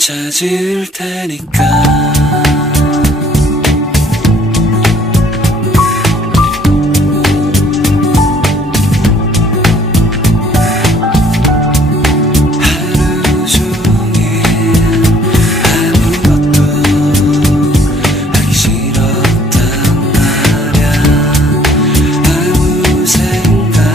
찾을 테니까.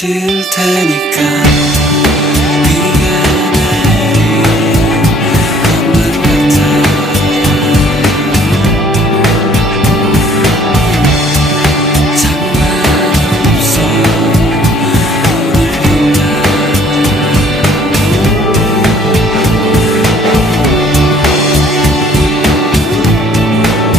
지을 테니까.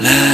Love.